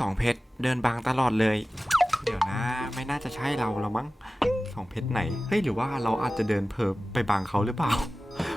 สองเพชรเดินบางตลอดเลย เดี๋ยวนะ ไม่น่าจะใช่เราแล้วมั้งสองเพชรไหน เฮ้ยหรือว่าเราอาจจะเดินเพิ่มไปบางเขาหรือเปล่า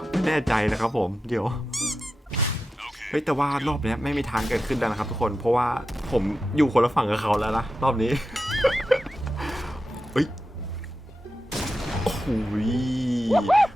ไม่แน่ใจนะครับผมเดี๋ยวเฮ้ยแต่ว่ารอบนี้ไม่มีทางเกิดขึ้นแล้วนะครับทุกคนเพราะว่าผมอยู่คนละฝั่งกับเขาแล้วนะรอบนี้เฮ้ยโอ้ย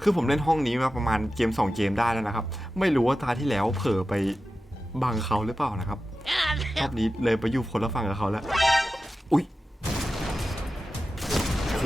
คือผมเล่นห้องนี้มาประมาณเกม 2 เกมได้แล้วนะครับ ไม่รู้ว่าตาที่แล้วเผลอไปบังเขาหรือเปล่านะครับ รอบนี้เลยไปอยู่คนละฝั่งกับเขาแล้ว อุ้ยโอ้โห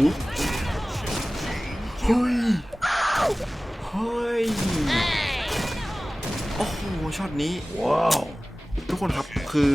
เฮ้ยเฮ้ย โอ้โห ช็อตนี้ ว้าว ทุกคนครับ คือ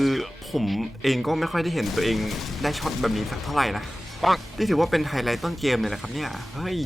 ผมเองก็ไม่ค่อยได้เห็นตัวเองได้ช็อตแบบนี้สักเท่าไหร่นะปังนี่ถือว่าเป็นไฮไลท์ต้นเกมเลยนะครับเนี่ย เฮ้ย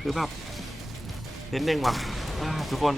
คือแบบนิดนึงว่ะอ่าทุกคน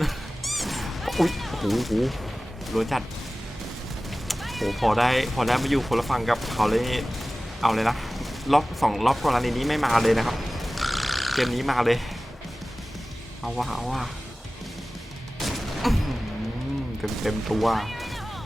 อุ้ยโอ้โหโอ้โหรัวจัดโอ้ พอได้พอได้มาอยู่คนละฝั่งกับเขาเลยเอาเลยนะรอบสองรอบก่อนอันนี้ไม่มาเลยนะครับ เกมนี้มาเลย เอาว่ะเอาว่ะเต็มเต็มๆตัว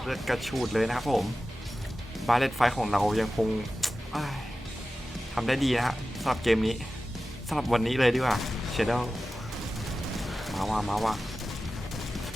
เลือดกระชูดเลยนะครับผมบาเลตไฟของเรายังคงทำได้ดีนะฮะสำหรับเกมนี้สำหรับวันนี้เลยดีกว่าเชดเดลมาว่ามาว่า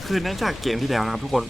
คือเนื่องจากเกมที่แล้วนะครับทุกคน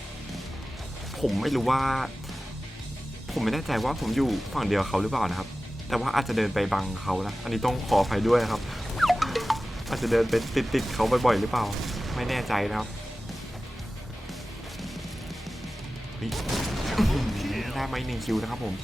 ผมไม่รู้ว่า ผมไม่แน่ใจว่าผมอยู่ฝั่งเดียวเขาหรือเปล่านะครับ แต่ว่าอาจจะเดินไปบังเขานะ อันนี้ต้องขออภัยด้วยนะครับ อาจจะเดินไปติดๆเขาบ่อยๆหรือเปล่า ไม่แน่ใจนะครับเฮ้ได้มาอีกหนึ่งคิวนะครับผม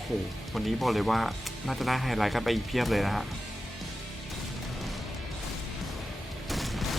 โหวันนี้บอกเลยว่าน่าจะได้ไฮไลท์กันไปอีกเพียบเลยนะฮะ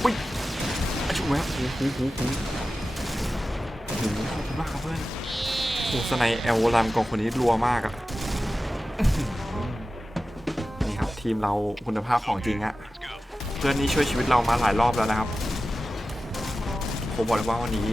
อุ้ยอาชุบแวบหูหูหูหูโอ้โหขอบคุณมากครับเพื่อน โอ้สไนเอลลามกองคนนี้รัวมากอะนี่ครับทีมเราคุณภาพของจริงอะเพื่อนนี่ช่วยชีวิตเรามาหลายรอบแล้วนะครับ ผมบอกเลยว่าวันนี้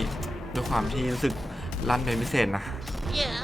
ด้วยความที่รู้สึกลั่นเป็นพิเศษนะ Yeah.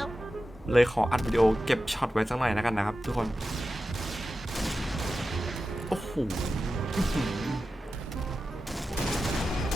เลยขออัดวิดีโอเก็บช็อตไว้สักหน่อยแล้วกันนะครับ ทุกคน โอ้โห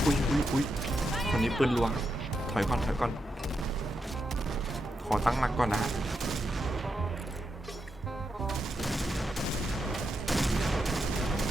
อุ้ยอุ้ยอุ้ยคนนี้ปืนรัวถอยก่อนถอยก่อน อตั้งหลักก่อนนะฮะ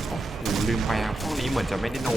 โอ้โหลืมไปครับห้องนี้เหมือนจะไม่ได้โน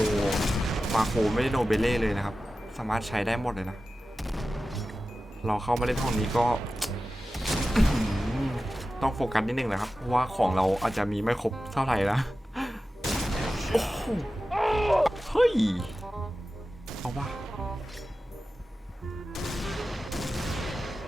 มาโคไม่ได้โนเบเล่เลยนะครับ สามารถใช้ได้หมดเลยนะ เราเข้ามาเล่นห้องนี้ก็ต้องโฟกัสนิดนึงนะครับ เพราะว่าของเราอาจจะมีไม่ครบเท่าไหร่นะโอ้เฮ้ย เอาว่า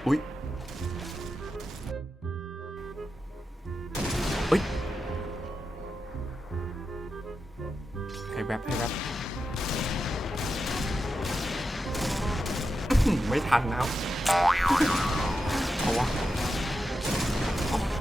อุ้ยอุ้ยให้แวบให้แวบอื้อหือไม่ทันนะครับเอาวะโอ้โห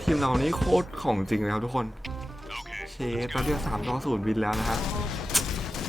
ทีมเรานี่โคตรของจริงเลยครับทุกคนเชฟตอนเรียกสามต่อศูนย์วินแล้วนะฮะ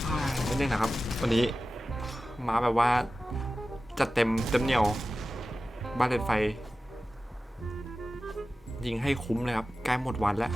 อ้ายนิดนึงนะครับ วันนี้มาแบบว่าจัดเต็มเต็มเหนียว บ้านเลนไฟ ยิงให้คุ้มเลยครับ ใกล้หมดวันแล้ว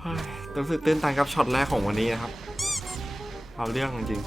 เฮ้ยรู้สึกตื่นตันกับช็อตแรกของวันนี้นะครับ เอาเรื่องจริง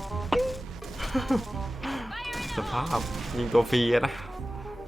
สภาพยิงตัวฟรีนะ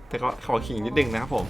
แต่ก็ขอขิงนิดนึงนะครับผม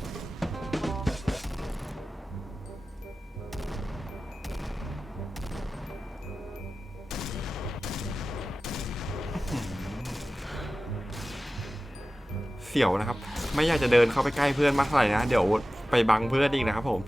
เสียวนะครับ ไม่อยากจะเดินเข้าไปใกล้เพื่อนมากเท่าไหร่นะ เดี๋ยวไปบังเพื่อนอีกนะครับผม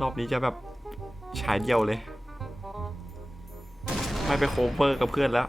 รอบนี้จะแบบฉายเดียวเลย ไม่ไปโคเวอร์กับเพื่อนแล้ว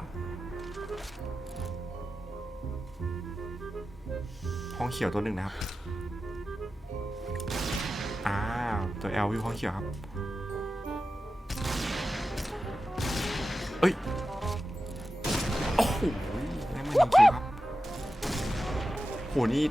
ห้องเขียวตัวหนึ่งนะครับ อ้าวตัว L อยู่ห้องเขียวครับ เอ้ย โอ้โหได้มาหนึ่งคิวครับ หนี่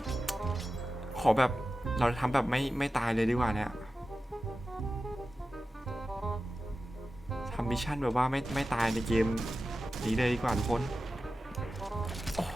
ขอแบบเราทำแบบไม่ไม่ตายเลยดีกว่าเนี่ยทำมิชชั่นแบบว่าไม่ไม่ตายในเกมนี้เลยดีกว่าทุกคนโอ้โห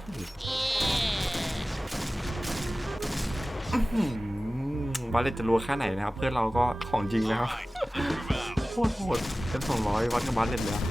อื้อหือบาเลตจะรัวแค่ไหนนะครับ เพื่อนเราก็ของจริงนะครับ โคตรโหดเป็นสองร้อยวัดกับบาสเล่นเลยอะ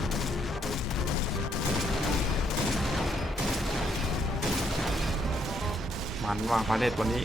มันว่ะบาเล่นวันนี้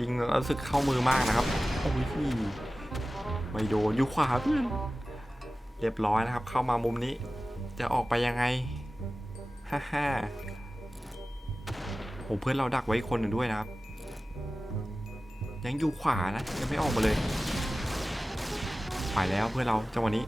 ยิงแล้วรู้สึกเข้ามือมากนะครับโอ้ยไม่โดนอยู่ขวาเพื่อนเรียบร้อยนะครับ เข้ามามุมนี้ จะออกไปยังไงฮ่าฮ่าโหเพื่อนเราดักไว้คนหนึ่งด้วยนะครับ ยังอยู่ขวานะยังไม่ออกมาเลยไปแล้วเพื่อนเราจังหวะนี้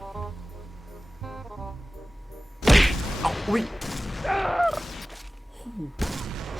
เฮ้ยเอาอุ้ย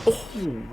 โอ้โหเ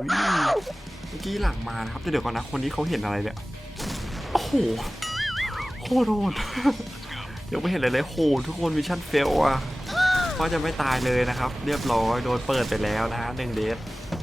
มื่อกี้หลังมานะครับเดี๋ยวก่อนนะคนนี้เขาเห็นอะไรเนี่ยโอ้โหโคตรโหดยังไม่เห็นอะไรเลยโหทุกคนมิชชั่นเฟลอะเพราะจะไม่ตายเลยนะครับ เรียบร้อยโดนเปิดไปแล้วนะฮะหนึ่งเดท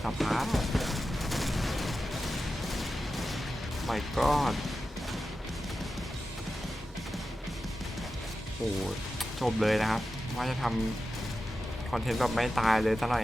สับพาร์ทไม่กอดโอ้จบเลยนะครับ ว่าจะทำคอนเทนต์แบบไม่ตายเลยเท่าไหร่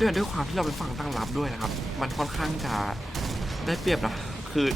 ด้วยด้วยความที่เราเป็นฝั่งตั้งรับด้วยนะครับ มันค่อนข้างจะได้เปรียบนะ คือ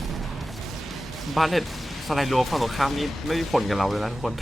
บาเลตสไลด์รัวฝั่งตรงข้ามนี่ไม่มีผลกับเราเลยนะทุกคน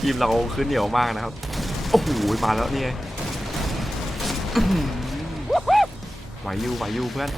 ทีมเราคือเหนียวมากนะครับ โอ้โห มาแล้วนี่ไงอื้อหือไหวอยูไหวอยูเพื่อน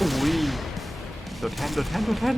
อุ้ยโดดแทนโดดแทนโดดแทน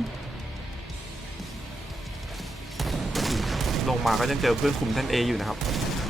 ลงมาก็ยังเจอเพื่อนคุมท่านเออยู่นะครับ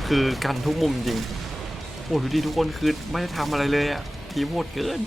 คือกันทุกมุมจริง โอ้ดูดิทุกคนคือไม่ได้ทำอะไรเลยอะทีมโหดเกิน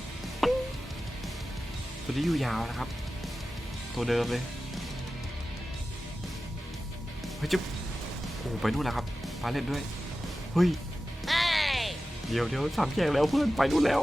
ตัวนี้อยู่ยาวนะครับ ตัวเดิมเลยเฮ้ยจุ๊บโอ้ไปนู่นแล้วครับปาเล่นด้วยเฮ้ยเดี๋ยวเดี๋ยวสามแยกแล้วเพื่อนไปนู่นแล้ว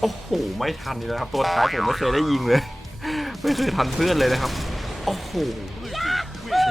โอ้โหไม่ทันนี่นะครับ ตัวท้ายผมไม่เคยได้ยิงเลย ไม่เคยทันเพื่อนเลยนะครับ โอ้โหเช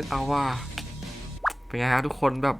ดเอาว่า เป็นไงฮะทุกคนแบบ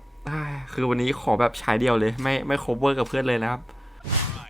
คือวันนี้ขอแบบใช้เดียวเลย ไม่ไม่ cover กับเพื่อนเลยนะครับ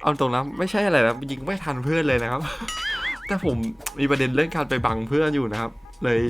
เอาตรงนะไม่ใช่อะไรนะยิงไม่ทันเพื่อนเลยนะครับ แต่ผมมีประเด็นเรื่องการไปบังเพื่อนอยู่นะครับ เลย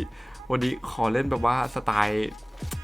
วันนี้ขอเล่นแบบว่าสไตล์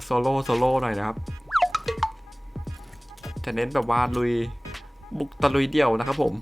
โซโล่โซโล่หน่อยนะครับจะเน้นแบบว่าลุยบุกตะลุยเดี่ยวนะครับผม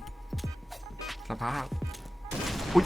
สภาพอุ้ย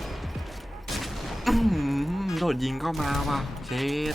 โดดยิงก็มาว่ะเชด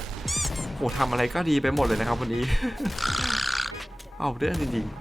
โหทำอะไรก็ดีไปหมดเลยนะครับวันนี้ เอาเรื่องจริงๆ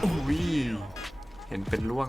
โอ้ยเห็นเป็นล่วง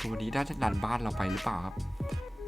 ตัวนี้น่าจะดันบ้านเราไปหรือเปล่าครับ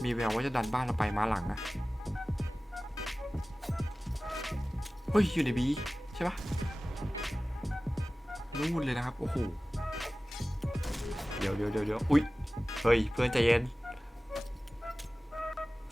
มีแววว่าจะดันบ้านเราไปมาหลังนะ เฮ้ย อยู่ในบีใช่ปะนู่นเลยนะครับ โอ้โห ดี๋ยวเดี๋ยวเดี๋ยวเดี๋ยวอุ้ยเฮ้ยเพื่อนใจเย็น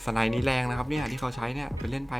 สไนนี้แรงนะครับเนี่ยที่เขาใช้เนี่ยไปเล่นไป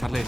ชัดเลย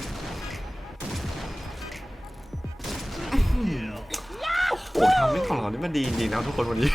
โอ้โหทำเล่นของเรานี่มันดีจริงนะทุกคนวันนี้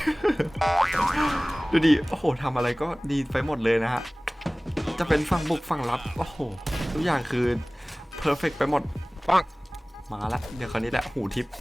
ดูดิโอ้โหทำอะไรก็ดีไปหมดเลยนะฮะจะเป็นฝั่งบุกฝั่งรับ โอ้โห ทุกอย่างคือเพอร์เฟกไปหมดปัง มาละ เดี๋ยวคราวนี้แหละหูทิพย์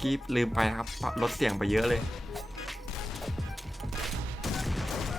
กีบลืมไปนะครับลดเสียงไปเยอะเลย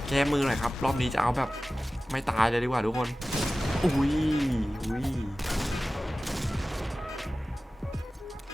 แก้มือหน่อยครับ รอบนี้จะเอาแบบไม่ตายเลยดีกว่าทุกคน อุ้ยอุ้ย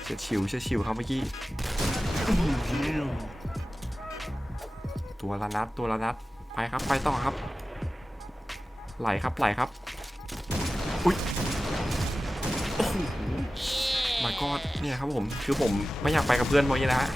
เฉียวเฉียวครับเมื่อกี้ ตัวละนัดตัวละนัด ไปครับ ไปต่อครับ ไหลครับไหลครับ อุ้ย มาก็เนี่ยครับผมคือผมไม่อยากไปกับเพื่อนวันนี้นะฮะ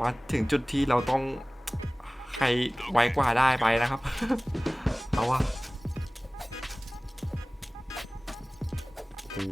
ว่าถึงจุดที่เราต้องใครไวกว่าได้ไปนะครับ เอาวะโอ้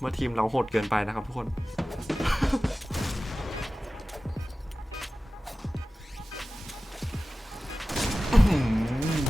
เมื่อทีมเราโหดเกินไปนะครับทุกคน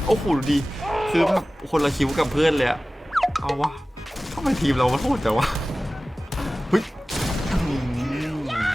โอ้โหดูดีคือแบบคนละคิวกับเพื่อนเลยอะเอาวะทำไมทีมเรามันโหดจังวะ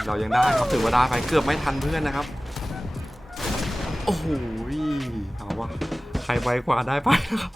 เรายังได้ครับถือว่าได้ไปเกือบไม่ทันเพื่อนนะครับ โอ้โหเอาวะใครไวกว่าได้ไปนะครับ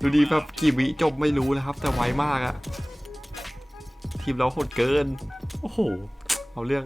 ดูดีแบบกี่วิจบไม่รู้นะครับ แต่ไวมากอะทีมเราโหดเกิน โอ้โห เอาเรื่อง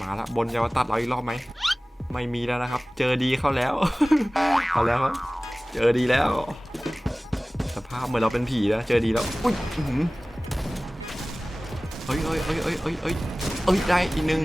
มาละบนจะมาตัดเราอีกรอบไหม ไม่มีแล้วนะครับ เจอดีเข้าแล้ว เอาแล้วครับ เจอดีแล้ว สภาพเหมือนเราเป็นผีแล้ว เจอดีแล้ว อุ้ย เอ้ยเอ้ยเอ้ยเอ้ยเอ้ยเอ้ยเอ้ยได้อีกหนึ่ง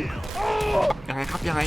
ยังไงครับยังไง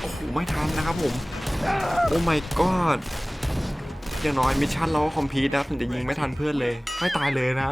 โอ้โหไม่ทันนะครับผมโอ้ my god อย่างน้อยมิชชั่นเราก็คอมพลีทนะถึงจะยิงไม่ทันเพื่อนเลยไม่ตายเลยนะ